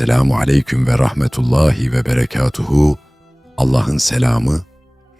Esselamu aleyküm ve rahmetullahi ve berekatuhu. Allah'ın selamı,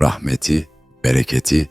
rahmeti, bereketi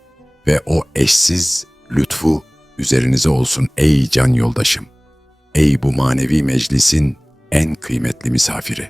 ve o eşsiz lütfu üzerinize olsun ey can yoldaşım. Ey bu manevi meclisin en kıymetli misafiri.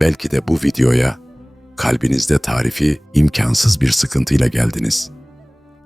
Belki de bu videoya kalbinizde tarifi imkansız bir sıkıntıyla geldiniz.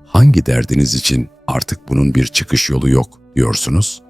Hangi derdiniz için artık bunun bir çıkış yolu yok diyorsunuz?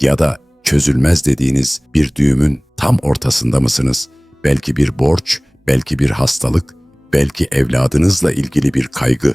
Ya da çözülmez dediğiniz bir düğümün tam ortasında mısınız? Belki bir borç, belki bir hastalık, belki evladınızla ilgili bir kaygı,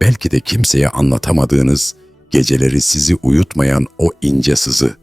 belki de kimseye anlatamadığınız, geceleri sizi uyutmayan o ince sızı.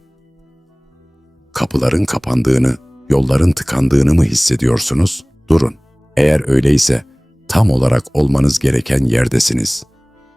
Kapıların kapandığını, yolların tıkandığını mı hissediyorsunuz? Durun. Eğer öyleyse tam olarak olmanız gereken yerdesiniz.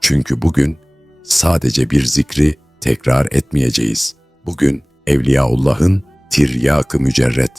Çünkü bugün sadece bir zikri tekrar etmeyeceğiz. Bugün Evliyaullah'ın tiryakı mücerret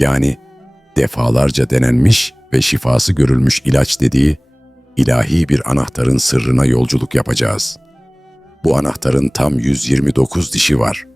yani defalarca denenmiş ve şifası görülmüş ilaç dediği ilahi bir anahtarın sırrına yolculuk yapacağız. Bu anahtarın tam 129 dişi var.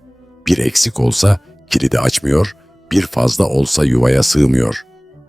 Bir eksik olsa kilidi açmıyor, bir fazla olsa yuvaya sığmıyor.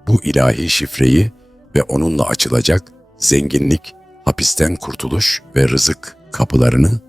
Bu ilahi şifreyi ve onunla açılacak zenginlik, hapisten kurtuluş ve rızık kapılarını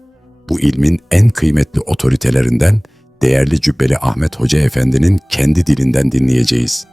bu ilmin en kıymetli otoritelerinden değerli Cübbeli Ahmet Hoca Efendi'nin kendi dilinden dinleyeceğiz.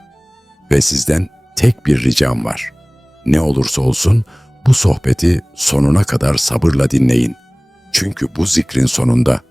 Ve sizden tek bir ricam var. Ne olursa olsun bu sohbeti sonuna kadar sabırla dinleyin. Çünkü bu zikrin sonunda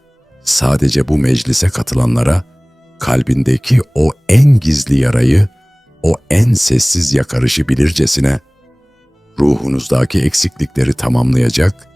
sadece bu meclise katılanlara kalbindeki o en gizli yarayı, o en sessiz yakarışı bilircesine ruhunuzdaki eksiklikleri tamamlayacak,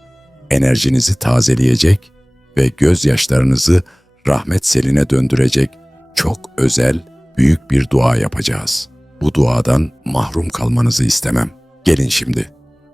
enerjinizi tazeleyecek ve gözyaşlarınızı rahmet seline döndürecek çok özel, büyük bir dua yapacağız. Bu duadan mahrum kalmanızı istemem. Gelin şimdi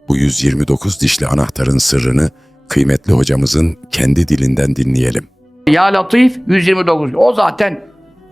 bu 129 dişli anahtarın sırrını kıymetli hocamızın kendi dilinden dinleyelim. Ya Latif 129. O zaten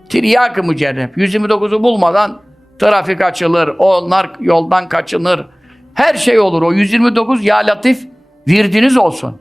tiryak-ı mücerrep. 129'u bulmadan trafik açılır, onlar yoldan kaçınır. Her şey olur. O 129 Ya Latif virdiniz olsun.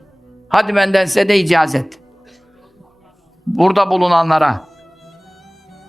Hadi benden size de icazet. Burada bulunanlara.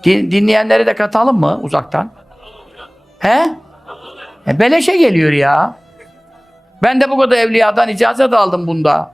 Din, dinleyenleri de katalım mı uzaktan? He? E beleşe geliyor ya. Ben de bu kadar evliyadan icazet aldım bunda.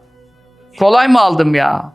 Kolay mı aldım ya?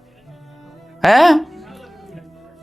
He?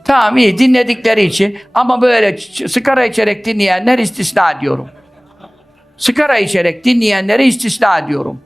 Tamam iyi dinledikleri için ama böyle sigara içerek dinleyenler istisna ediyorum. Sigara içerek dinleyenleri istisna ediyorum.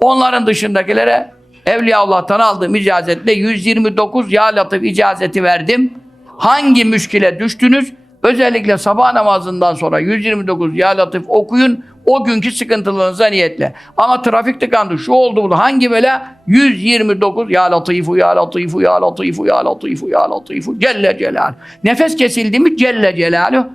Onların dışındakilere Evliyaullah'tan aldığım icazetle 129 Ya Latif icazeti verdim. Hangi müşkile düştünüz? Özellikle sabah namazından sonra 129 Ya Latif okuyun. O günkü sıkıntılarınıza niyetle. Ama trafik tıkandı, şu oldu bu. Hangi bela? 129 Ya Latifu, Ya Latifu, Ya Latifu, Ya Latifu, Ya Latifu. Celle Celal. Nefes kesildi mi Celle Celaluhu.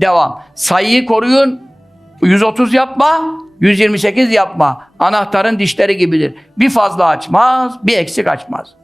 Devam. Sayıyı koruyun. 130 yapma, 128 yapma. Anahtarın dişleri gibidir. Bir fazla açmaz, bir eksik açmaz.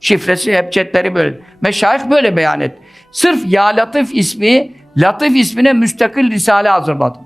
Şifresi hep cetleri böyle. Meşayih böyle beyan et. Sırf Ya Latif ismi, Latif ismine müstakil risale hazırladım.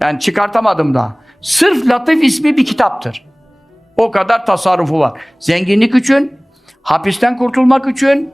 Yani çıkartamadım daha. Sırf Latif ismi bir kitaptır. O kadar tasarrufu var. Zenginlik için, hapisten kurtulmak için,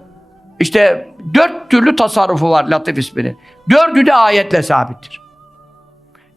işte dört türlü tasarrufu var Latif isminin. Dördü de ayetle sabittir.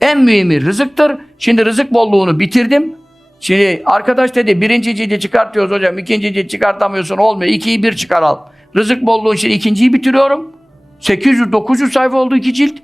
En mühimi rızıktır. Şimdi rızık bolluğunu bitirdim. Şimdi arkadaş dedi birinci cildi çıkartıyoruz hocam. ikinci cilt çıkartamıyorsun olmuyor. İkiyi bir çıkar al. Rızık bolluğu için ikinciyi bitiriyorum. 800-900 sayfa oldu iki cilt.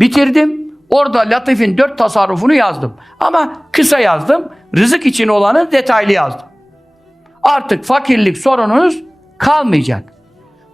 Bitirdim. Orada Latif'in dört tasarrufunu yazdım. Ama kısa yazdım. Rızık için olanı detaylı yazdım. Artık fakirlik sorununuz kalmayacak.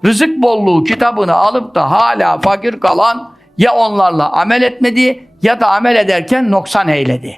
Rızık bolluğu kitabını alıp da hala fakir kalan ya onlarla amel etmedi ya da amel ederken noksan eyledi.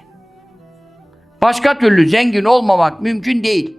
Başka türlü zengin olmamak mümkün değil.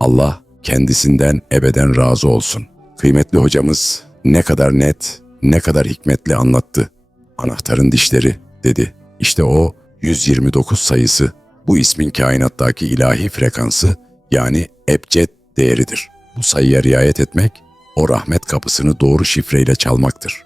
Allah kendisinden ebeden razı olsun. Kıymetli hocamız ne kadar net, ne kadar hikmetli anlattı. Anahtarın dişleri dedi. İşte o 129 sayısı bu ismin kainattaki ilahi frekansı yani ebced değeridir. Bu sayıya riayet etmek o rahmet kapısını doğru şifreyle çalmaktır.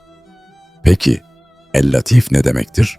Peki El-Latif ne demektir?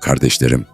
Kardeşlerim,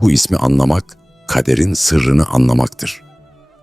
bu ismi anlamak kaderin sırrını anlamaktır.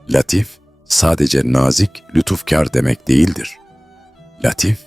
Latif sadece nazik, lütufkar demek değildir. Latif,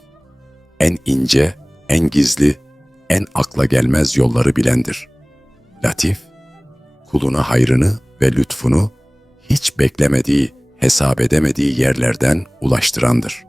en ince, en gizli, en akla gelmez yolları bilendir. Latif, kuluna hayrını ve lütfunu hiç beklemediği, hesap edemediği yerlerden ulaştırandır.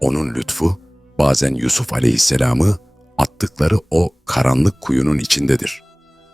Onun lütfu bazen Yusuf aleyhisselamı attıkları o karanlık kuyunun içindedir.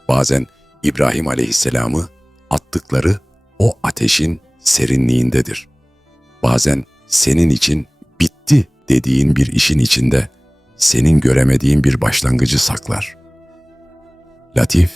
Bazen İbrahim aleyhisselamı attıkları o ateşin serinliğindedir. Bazen senin için bitti dediğin bir işin içinde senin göremediğin bir başlangıcı saklar. Latif,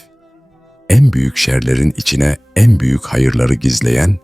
en büyük şerlerin içine en büyük hayırları gizleyen,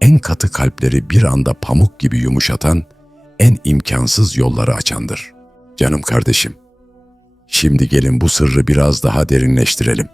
en katı kalpleri bir anda pamuk gibi yumuşatan, en imkansız yolları açandır. Canım kardeşim, şimdi gelin bu sırrı biraz daha derinleştirelim.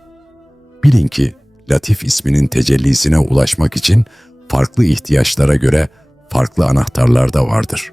Bilin ki Latif isminin tecellisine ulaşmak için farklı ihtiyaçlara göre farklı anahtarlar da vardır.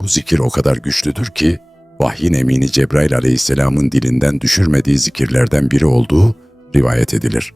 Bu zikir o kadar güçlüdür ki vahyin emini Cebrail aleyhisselamın dilinden düşürmediği zikirlerden biri olduğu rivayet edilir.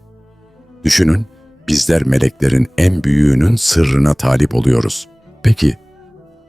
Düşünün, bizler meleklerin en büyüğünün sırrına talip oluyoruz. Peki,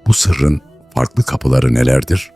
bu sırrın farklı kapıları nelerdir?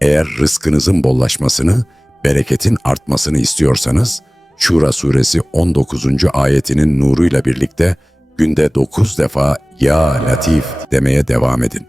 Eğer rızkınızın bollaşmasını, bereketin artmasını istiyorsanız, Şura suresi 19. ayetinin nuruyla birlikte günde 9 defa Ya Latif demeye devam edin.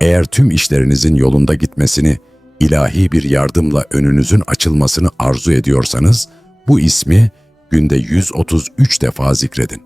Eğer tüm işlerinizin yolunda gitmesini, ilahi bir yardımla önünüzün açılmasını arzu ediyorsanız, bu ismi günde 133 defa zikredin.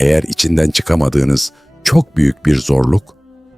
Eğer içinden çıkamadığınız çok büyük bir zorluk,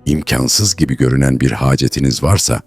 imkansız gibi görünen bir hacetiniz varsa,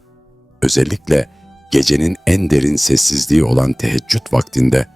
özellikle gecenin en derin sessizliği olan teheccüd vaktinde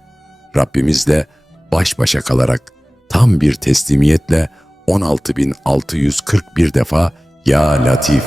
Rabbimizle baş başa kalarak tam bir teslimiyetle 16.641 defa Ya Latif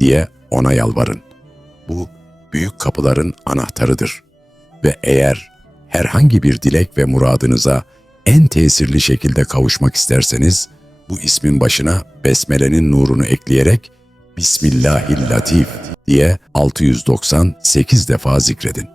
diye ona yalvarın. Bu büyük kapıların anahtarıdır. Ve eğer herhangi bir dilek ve muradınıza en tesirli şekilde kavuşmak isterseniz, bu ismin başına Besmele'nin nurunu ekleyerek Bismillahirlatif diye 698 defa zikredin.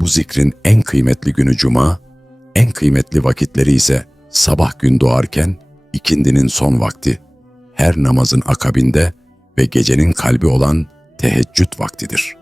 Bu zikrin en kıymetli günü cuma, en kıymetli vakitleri ise sabah gün doğarken ikindinin son vakti, her namazın akabinde ve gecenin kalbi olan teheccüd vaktidir.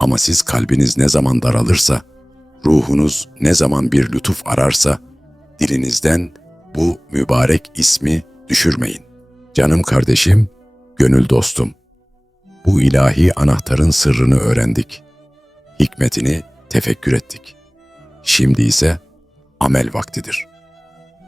Ama siz kalbiniz ne zaman daralırsa, ruhunuz ne zaman bir lütuf ararsa, dilinizden bu mübarek ismi düşürmeyin. Canım kardeşim, gönül dostum, bu ilahi anahtarın sırrını öğrendik. Hikmetini tefekkür ettik. Şimdi ise amel vaktidir.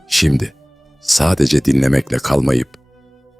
Şimdi sadece dinlemekle kalmayıp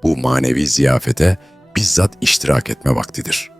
bu manevi ziyafete bizzat iştirak etme vaktidir.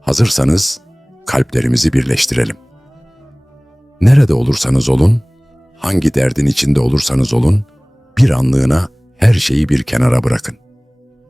Hazırsanız kalplerimizi birleştirelim. Nerede olursanız olun, hangi derdin içinde olursanız olun, bir anlığına her şeyi bir kenara bırakın.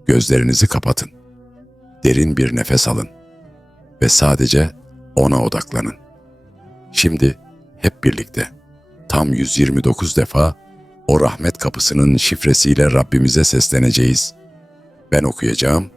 Gözlerinizi kapatın. Derin bir nefes alın ve sadece ona odaklanın. Şimdi hep birlikte tam 129 defa o rahmet kapısının şifresiyle Rabbimize sesleneceğiz. Ben okuyacağım,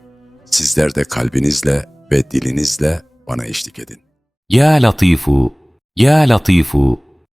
sizler de kalbinizle ve dilinizle bana eşlik edin.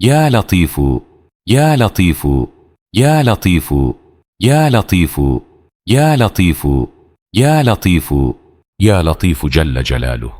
Ya Latifu, Ya Latifu, Ya Latifu, Ya Latifu, Ya Latifu, Ya Latifu, Ya Latifu Celle Celaluhu.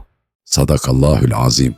Sadakallahül Azim.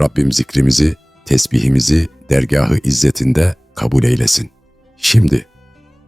Rabbim zikrimizi, tesbihimizi dergahı izzetinde kabul eylesin. Şimdi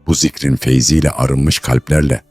bu zikrin feyziyle arınmış kalplerle,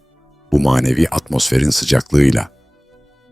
bu manevi atmosferin sıcaklığıyla,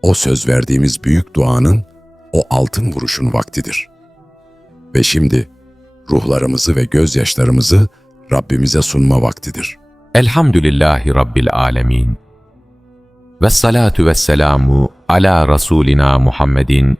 o söz verdiğimiz büyük duanın, o altın vuruşun vaktidir.'' Ve şimdi ruhlarımızı ve gözyaşlarımızı Rabbimize sunma vaktidir. Elhamdülillahi Rabbil Alemin. Ve salatu ve selamu ala Resulina Muhammedin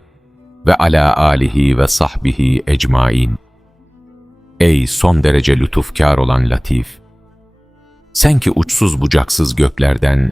ve ala alihi ve sahbihi ecmain. Ey son derece lütufkar olan Latif! Sen ki uçsuz bucaksız göklerden,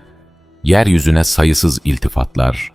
yeryüzüne sayısız iltifatlar,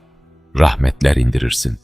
rahmetler indirirsin.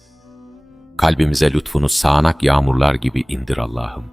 Kalbimize lütfunu sağanak yağmurlar gibi indir Allah'ım.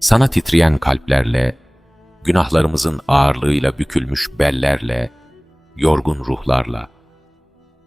Sana titreyen kalplerle, günahlarımızın ağırlığıyla bükülmüş bellerle, yorgun ruhlarla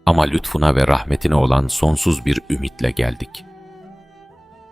ama lütfuna ve rahmetine olan sonsuz bir ümitle geldik.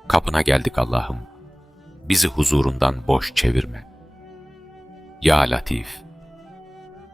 Kapına geldik Allah'ım. Bizi huzurundan boş çevirme. Ya Latif,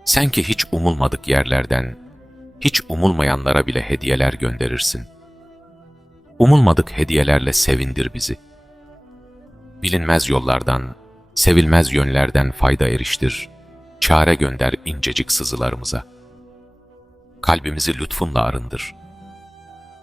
sen ki hiç umulmadık yerlerden, hiç umulmayanlara bile hediyeler gönderirsin. Umulmadık hediyelerle sevindir bizi. Bilinmez yollardan, sevilmez yönlerden fayda eriştir. Çare gönder incecik sızılarımıza. Kalbimizi lütfunla arındır.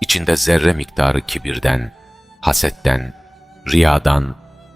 İçinde zerre miktarı kibirden, hasetten, riyadan,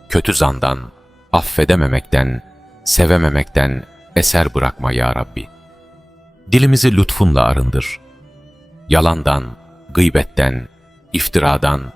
kötü zandan, affedememekten, sevememekten eser bırakma ya Rabbi. Dilimizi lütfunla arındır. Yalandan, gıybetten, iftiradan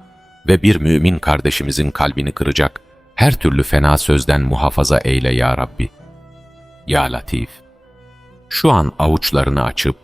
ve bir mümin kardeşimizin kalbini kıracak her türlü fena sözden muhafaza eyle ya Rabbi. Ya Latif, şu an avuçlarını açıp,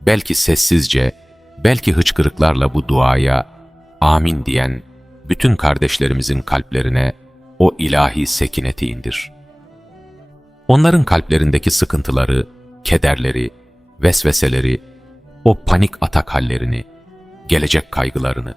belki sessizce, belki hıçkırıklarla bu duaya amin diyen bütün kardeşlerimizin kalplerine o ilahi sekineti indir. Onların kalplerindeki sıkıntıları, kederleri, vesveseleri, o panik atak hallerini, gelecek kaygılarını,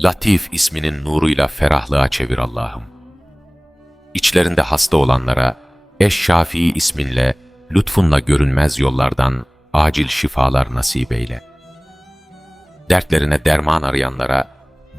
Latif isminin nuruyla ferahlığa çevir Allah'ım. İçlerinde hasta olanlara, Eş-Şafii isminle, lütfunla görünmez yollardan acil şifalar nasip eyle. Dertlerine derman arayanlara,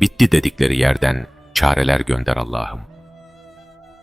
bitti dedikleri yerden çareler gönder Allah'ım.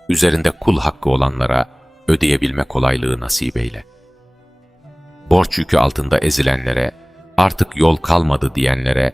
Üzerinde kul hakkı olanlara ödeyebilme kolaylığı nasip eyle. Borç yükü altında ezilenlere, artık yol kalmadı diyenlere,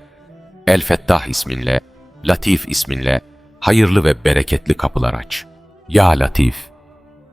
El Fettah isminle, Latif isminle hayırlı ve bereketli kapılar aç. Ya Latif,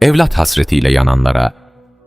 evlat hasretiyle yananlara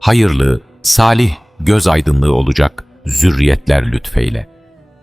hayırlı, salih, göz aydınlığı olacak zürriyetler lütfeyle.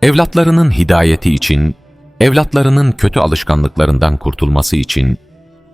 Evlatlarının hidayeti için, evlatlarının kötü alışkanlıklarından kurtulması için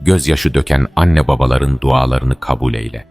gözyaşı döken anne babaların dualarını kabul eyle.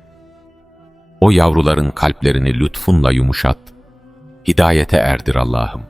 O yavruların kalplerini lütfunla yumuşat, hidayete erdir Allah'ım.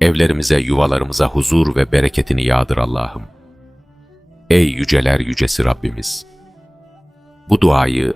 evlerimize, yuvalarımıza huzur ve bereketini yağdır Allah'ım. Ey yüceler yücesi Rabbimiz! Bu duayı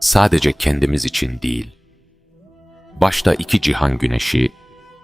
sadece kendimiz için değil, başta iki cihan güneşi,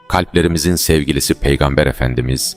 kalplerimizin sevgilisi Peygamber Efendimiz,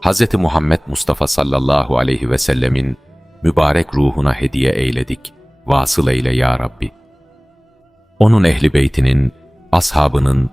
Hz. Muhammed Mustafa sallallahu aleyhi ve sellemin mübarek ruhuna hediye eyledik. Vasıl eyle ya Rabbi. Onun ehli beytinin, ashabının,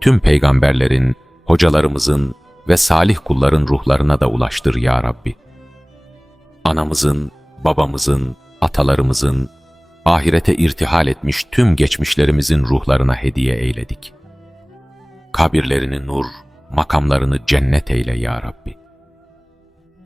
tüm peygamberlerin, hocalarımızın ve salih kulların ruhlarına da ulaştır ya Rabbi. Anamızın, babamızın, atalarımızın, ahirete irtihal etmiş tüm geçmişlerimizin ruhlarına hediye eyledik. Kabirlerini nur, makamlarını cennet eyle ya Rabbi.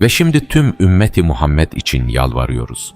Ve şimdi tüm ümmeti Muhammed için yalvarıyoruz.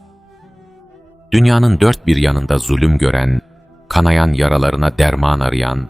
Dünyanın dört bir yanında zulüm gören, kanayan yaralarına derman arayan,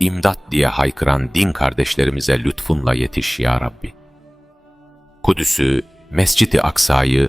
imdat diye haykıran din kardeşlerimize lütfunla yetiş ya Rabbi. Kudüs'ü, Mescid-i Aksa'yı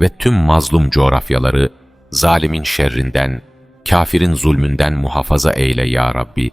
ve tüm mazlum coğrafyaları zalimin şerrinden, kafirin zulmünden muhafaza eyle ya Rabbi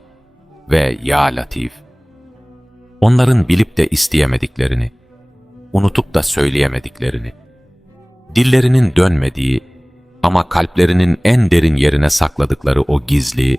ve ya Latif. Onların bilip de isteyemediklerini, unutup da söyleyemediklerini, dillerinin dönmediği ama kalplerinin en derin yerine sakladıkları o gizli,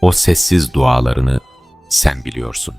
o sessiz dualarını sen biliyorsun.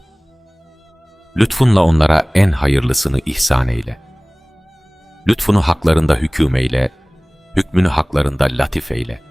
Lütfunla onlara en hayırlısını ihsan eyle. Lütfunu haklarında hüküm eyle, hükmünü haklarında latif eyle.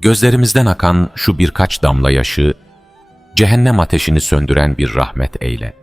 Gözlerimizden akan şu birkaç damla yaşı, cehennem ateşini söndüren bir rahmet eyle.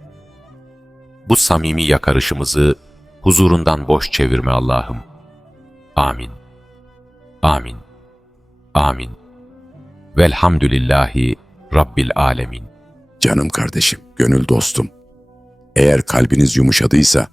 Bu samimi yakarışımızı huzurundan boş çevirme Allah'ım. Amin. Amin. Amin. Velhamdülillahi Rabbil Alemin. Canım kardeşim, gönül dostum. Eğer kalbiniz yumuşadıysa,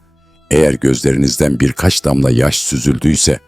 eğer gözlerinizden birkaç damla yaş süzüldüyse,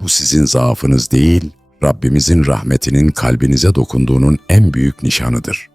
bu sizin zaafınız değil, Rabbimizin rahmetinin kalbinize dokunduğunun en büyük nişanıdır.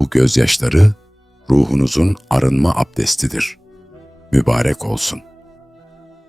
Bu gözyaşları ruhunuzun arınma abdestidir. Mübarek olsun.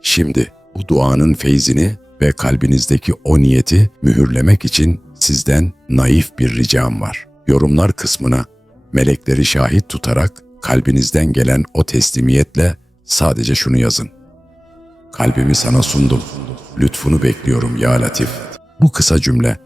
Şimdi bu duanın feyzini ve kalbinizdeki o niyeti mühürlemek için sizden naif bir ricam var. Yorumlar kısmına melekleri şahit tutarak kalbinizden gelen o teslimiyetle sadece şunu yazın. Kalbimi sana sundum. Lütfunu bekliyorum ya Latif. Bu kısa cümle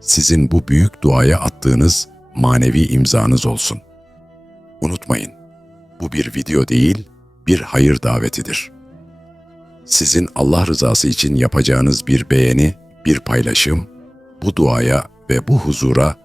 sizin bu büyük duaya attığınız manevi imzanız olsun. Unutmayın, bu bir video değil, bir hayır davetidir. Sizin Allah rızası için yapacağınız bir beğeni, bir paylaşım, bu duaya ve bu huzura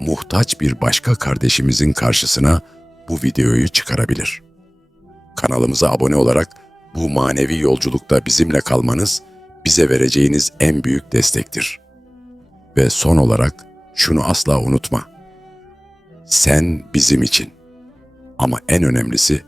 muhtaç bir başka kardeşimizin karşısına bu videoyu çıkarabilir. Kanalımıza abone olarak bu manevi yolculukta bizimle kalmanız bize vereceğiniz en büyük destektir. Ve son olarak şunu asla unutma. Sen bizim için. Ama en önemlisi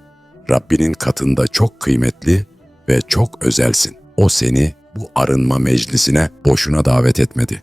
Rabbinin katında çok kıymetli ve çok özelsin. O seni bu arınma meclisine boşuna davet etmedi.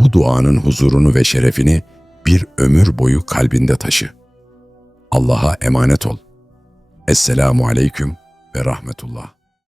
Bu duanın huzurunu ve şerefini bir ömür boyu kalbinde taşı. Allah'a emanet ol. Esselamu aleyküm ve rahmetullah.